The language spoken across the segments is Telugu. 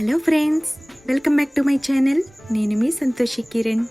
Hello friends welcome back to my channel. నేను మీ సంతోషి కిరణ్.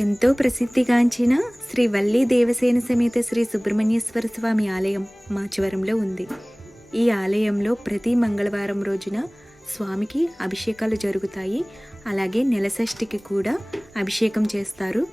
ఎంతో ప్రసిద్ధిగాంచిన శ్రీ వల్లి దేవసేన సమేత శ్రీ సుబ్రహ్మణ్యేశ్వర స్వామి ఆలయం మాచవరంలో ఉంది. ఈ ఆలయంలో ప్రతి మంగళవారం రోజున స్వామికి అభిషేకాలు జరుగుతాయి. అలాగే నెల షష్ఠికి కూడా అభిషేకం చేస్తారు.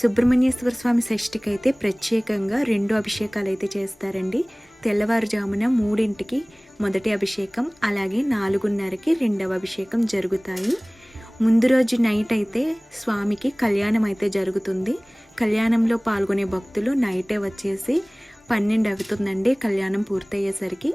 సుబ్రహ్మణ్యేశ్వర స్వామి షష్ఠికి అయితే ప్రత్యేకంగా రెండు అభిషేకాలు అయితే చేస్తారండి. తెల్లవారుజామున మూడింటికి మొదటి అభిషేకం అలాగే నాలుగున్నరకి రెండవ అభిషేకం జరుగుతాయి. ముందు రోజు నైట్ అయితే స్వామికి కళ్యాణం అయితే జరుగుతుంది. కళ్యాణంలో పాల్గొనే భక్తులు నైటే వచ్చేసి పన్నెండు అవుతుందండి కళ్యాణం పూర్తయ్యేసరికి.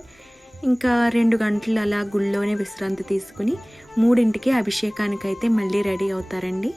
ఇంకా రెండు గంటలు అలా గుళ్ళోనే విశ్రాంతి తీసుకుని మూడింటికి అభిషేకానికి అయితే మళ్ళీ రెడీ అవుతారండి.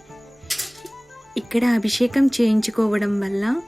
ఇక్కడ అభిషేకం చేయించుకోవడం వల్ల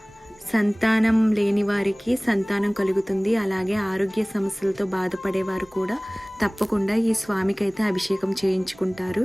సంతానం లేని వారికి సంతానం కలుగుతుంది. అలాగే ఆరోగ్య సమస్యలతో బాధపడేవారు కూడా తప్పకుండా ఈ స్వామికి అయితే అభిషేకం చేయించుకుంటారు.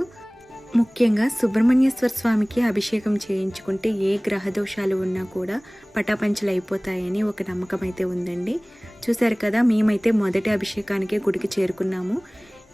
ముఖ్యంగా సుబ్రహ్మణ్యేశ్వర స్వామికి అభిషేకం చేయించుకుంటే ఏ గ్రహ దోషాలు ఉన్నా కూడా పటాపంచలు అయిపోతాయని ఒక నమ్మకం అయితే ఉందండి. చూసారు కదా మేమైతే మొదటి అభిషేకానికి గుడికి చేరుకున్నాము.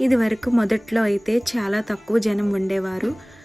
ఇది వరకు మొదట్లో అయితే చాలా తక్కువ జనం ఉండేవారు.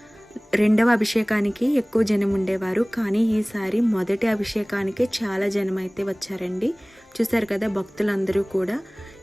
రెండవ అభిషేకానికి ఎక్కువ జనం ఉండేవారు కానీ ఈసారి మొదటి అభిషేకానికి చాలా జనం అయితే వచ్చారండి. చూసారు కదా భక్తులందరూ కూడా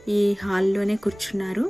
ఈ హాల్లోనే కూర్చున్నారు.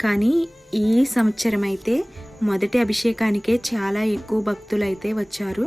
కానీ ఈ సంవత్సరం అయితే మొదటి అభిషేకానికే చాలా ఎక్కువ భక్తులు అయితే వచ్చారు.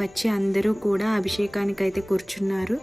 వచ్చి అందరూ కూడా అభిషేకానికి అయితే కూర్చున్నారు.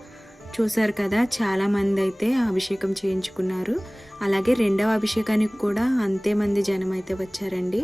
చూసారు కదా చాలా మంది అయితే అభిషేకం చేయించుకున్నారు. అలాగే రెండవ అభిషేకానికి కూడా అంతే మంది జనం అయితే వచ్చారండి.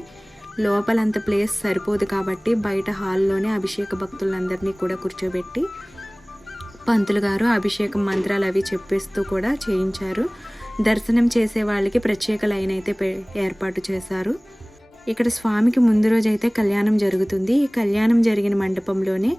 లోపలంత ప్లేస్ సరిపోదు కాబట్టి బయట హాల్లోనే అభిషేక భక్తులందరినీ కూడా కూర్చోబెట్టి పంతులు గారు అభిషేకం మంత్రాలు అవి చెప్పేస్తూ కూడా చేయించారు. దర్శనం చేసే వాళ్ళకి ప్రత్యేక లైన్ అయితే ఏర్పాటు చేశారు. ఇక్కడ స్వామికి ముందు రోజు అయితే కళ్యాణం జరుగుతుంది. ఈ కళ్యాణం జరిగిన మండపంలోనే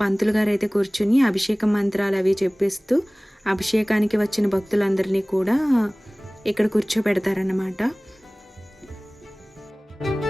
పంతులు గారు అయితే కూర్చుని అభిషేక మంత్రాలు అవి చెప్పిస్తూ అభిషేకానికి వచ్చిన భక్తులందరినీ కూడా ఇక్కడ కూర్చోబెడతారన్నమాట. Thank you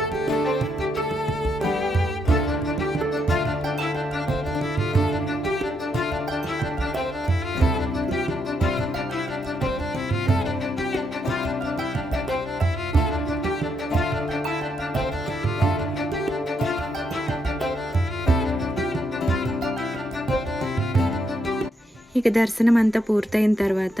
ఇక దర్శనం అంతా పూర్తయిన తర్వాత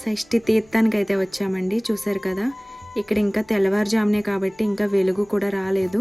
షష్ఠి తీర్థానికి అయితే వచ్చామండి చూసారు కదా. ఇక్కడ ఇంకా తెల్లవారుజామునే కాబట్టి ఇంకా వెలుగు కూడా రాలేదు.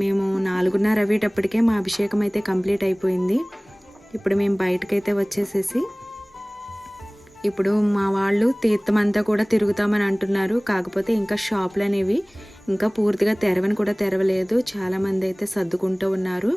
మేము నాలుగున్నర అవేటప్పటికే మా అభిషేకం అయితే కంప్లీట్ అయిపోయింది. ఇప్పుడు మేము బయటకైతే వచ్చేసేసి ఇప్పుడు మా వాళ్ళు తీర్థం అంతా కూడా తిరుగుతామని అంటున్నారు. కాకపోతే ఇంకా షాపులు అనేవి ఇంకా పూర్తిగా తెరవని కూడా తెరవలేదు. చాలామంది అయితే సర్దుకుంటూ ఉన్నారు.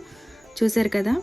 చూసారు కదా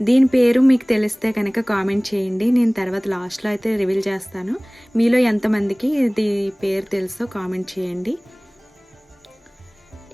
దీని పేరు మీకు తెలిస్తే కనుక కామెంట్ చేయండి. నేను తర్వాత లాస్ట్లో అయితే రివీల్ చేస్తాను. మీలో ఎంతమందికి ఇది పేరు తెలుసో కామెంట్ చేయండి.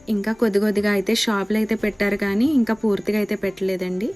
ఇంకా కొద్ది కొద్దిగా అయితే షాపులు అయితే పెట్టారు కానీ ఇంకా పూర్తిగా అయితే పెట్టలేదండి.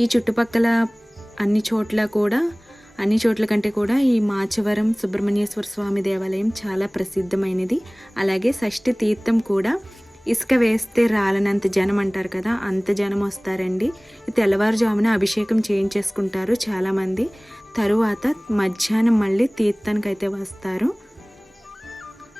ఈ చుట్టుపక్కల అన్ని చోట్ల కూడా అన్ని చోట్ల కంటే కూడా ఈ మాచవరం సుబ్రహ్మణ్యేశ్వర స్వామి దేవాలయం చాలా ప్రసిద్ధమైనది. అలాగే షష్ఠి తీర్థం కూడా ఇసుక వేస్తే రాలనంత జనం అంటారు కదా అంత జనం వస్తారండి. తెల్లవారుజామున అభిషేకం చేయించేసుకుంటారు చాలామంది. తరువాత మధ్యాహ్నం మళ్ళీ తీర్థానికి అయితే వస్తారు.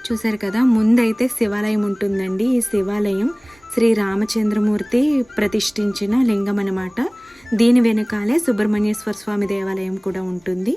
చూసారు కదా ముందైతే శివాలయం ఉంటుందండి. ఈ శివాలయం శ్రీ రామచంద్రమూర్తి ప్రతిష్ఠించిన లింగం అనమాట దీని వెనకాలే సుబ్రహ్మణ్యేశ్వర స్వామి దేవాలయం కూడా ఉంటుంది.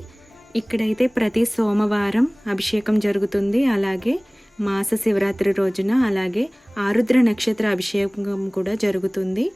ఇక్కడైతే ప్రతి సోమవారం అభిషేకం జరుగుతుంది. అలాగే మాస శివరాత్రి రోజున అలాగే ఆరుద్ర నక్షత్ర అభిషేకం కూడా జరుగుతుంది.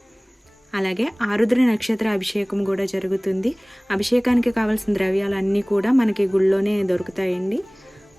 అలాగే ఆరుద్ర నక్షత్ర అభిషేకం కూడా జరుగుతుంది. అభిషేకానికి కావాల్సిన ద్రవ్యాలు అన్నీ కూడా మనకి గుళ్ళోనే దొరుకుతాయండి.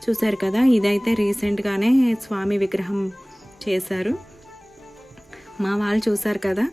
చూసారు కదా ఇదైతే రీసెంట్గానే స్వామి విగ్రహం చేశారు. మా వాళ్ళు చూశారు కదా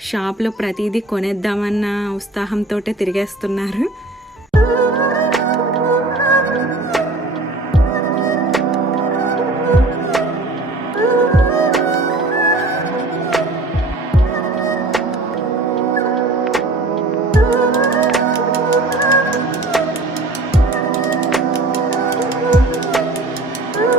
షాప్లో ప్రతిదీ కొనేద్దామన్న ఉత్సాహంతో తిరిగేస్తున్నారు.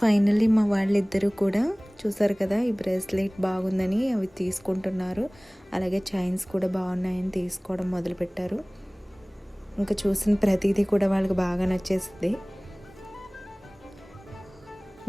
ఫైనల్లీ మా వాళ్ళిద్దరూ కూడా చూసారు కదా ఈ బ్రేస్లెట్ బాగుందని అవి తీసుకుంటున్నారు. అలాగే చైన్స్ కూడా బాగున్నాయని తీసుకోవడం మొదలుపెట్టారు. ఇంకా చూసిన ప్రతిదీ కూడా వాళ్ళకి బాగా నచ్చేసింది.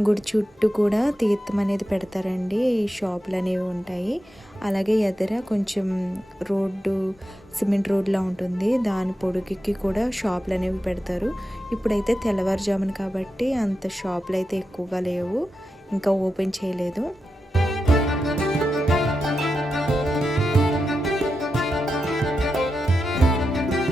గుడి చుట్టూ కూడా తీర్థం అనేది పెడతారండి. ఈ షాపులు అనేవి ఉంటాయి. అలాగే ఎదర కొంచెం రోడ్డు సిమెంట్ రోడ్లా ఉంటుంది. దాని పొడుగుకి కూడా షాపులు అనేవి పెడతారు. ఇప్పుడైతే తెల్లవారుజామున కాబట్టి అంత షాపులు అయితే ఎక్కువగా లేవు. ఇంకా ఓపెన్ చేయలేదు.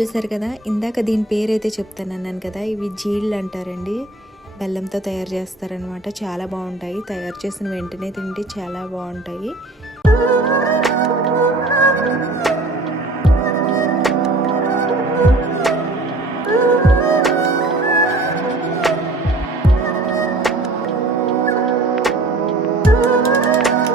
చూసారు కదా ఇందాక దీని పేరు అయితే చెప్తాను అన్నాను కదా ఇవి జీళ్ళు అంటారండి. బెల్లంతో తయారు చేస్తారనమాట చాలా బాగుంటాయి. తయారు చేసిన వెంటనే తింటే చాలా బాగుంటాయి.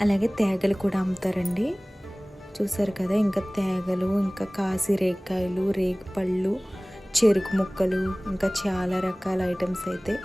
అలాగే తేగలు కూడా అమ్ముతారండి. చూసారు కదా ఇంకా తేగలు ఇంకా కాసి రేకాయలు రేగిపళ్ళు చెరుకు ముక్కలు ఇంకా చాలా రకాల ఐటమ్స్ అయితే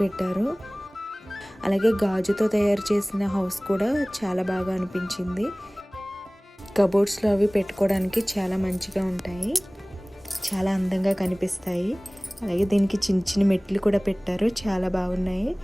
పెట్టారు. అలాగే గాజుతో తయారు చేసిన హౌస్ కూడా చాలా బాగా అనిపించింది. కబోర్డ్స్లో అవి పెట్టుకోవడానికి చాలా మంచిగా ఉంటాయి. చాలా అందంగా కనిపిస్తాయి. అలాగే దీనికి చిన్న చిన్న మెట్లు కూడా పెట్టారు. చాలా బాగున్నాయి.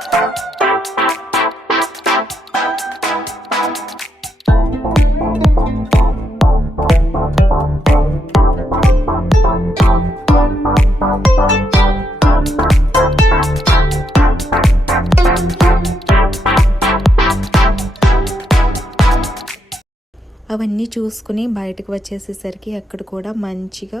అవన్నీ చూసుకుని బయటకు వచ్చేసేసరికి అక్కడ కూడా మంచిగా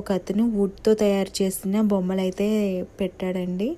ఒక అతను వుడ్తో తయారు చేసిన బొమ్మలు అయితే పెట్టాడండి.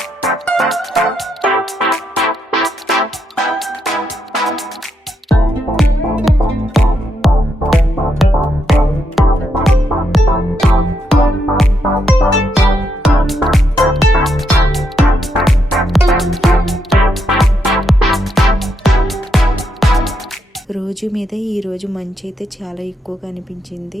రోజు మీద ఈరోజు మంచి అయితే చాలా ఎక్కువగా అనిపించింది.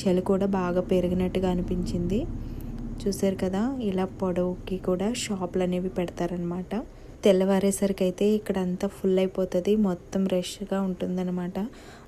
చలి కూడా బాగా పెరిగినట్టుగా అనిపించింది. చూసారు కదా ఇలా పొడవుకి కూడా షాపులు అనేవి పెడతారనమాట తెల్లవారేసరికి అయితే ఇక్కడ అంతా ఫుల్ అయిపోతుంది. మొత్తం రష్గా ఉంటుందన్నమాట.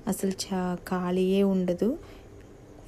అసలు చా ఖాళీయే ఉండదు.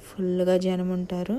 ఫుల్గా జనం ఉంటారు.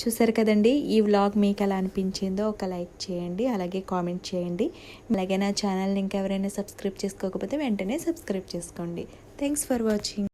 చూసారు కదండి ఈ వ్లాగ్ మీకు ఎలా అనిపించిందో ఒక లైక్ చేయండి అలాగే కామెంట్ చేయండి. అలాగే నా ఛానల్ని ఇంకెవరైనా సబ్స్క్రైబ్ చేసుకోకపోతే వెంటనే సబ్స్క్రైబ్ చేసుకోండి. Thanks for watching.